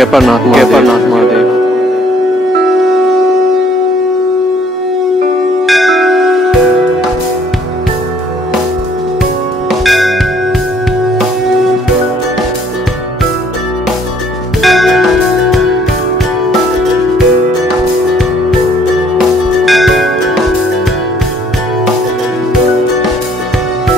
केपरनाथ केपरनाथ नाथ का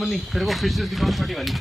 मन्नी तेरे को फिशेस दिखाऊँ छोटी वाली।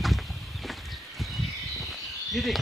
ये देख।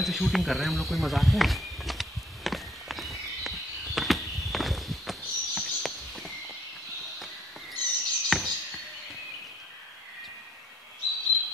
मोबाइल से शूटिंग कर रहे हैं हम लोग कोई मज़ाक है?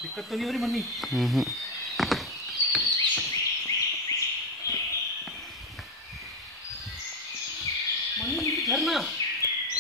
दिक्कत तो नहीं हो रही मन्नी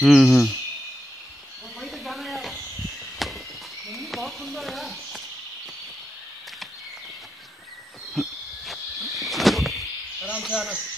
हम्म हम्म Obrigado.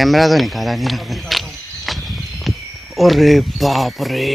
कैमरा तो निकाला नहीं। आपने अरे बाप रे।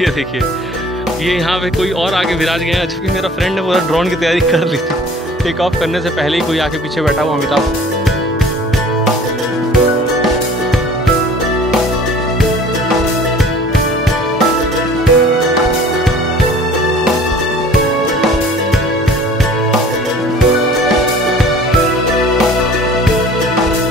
ये देखिए। ये यहाँ पे कोई और आगे विराज गया हैं, जबकि मेरा फ्रेंड ने पूरा ड्रोन की तैयारी कर ली थी। टेक ऑफ़ करने से पहले ही कोई आके पीछे बैठा हुआ अमिताभ।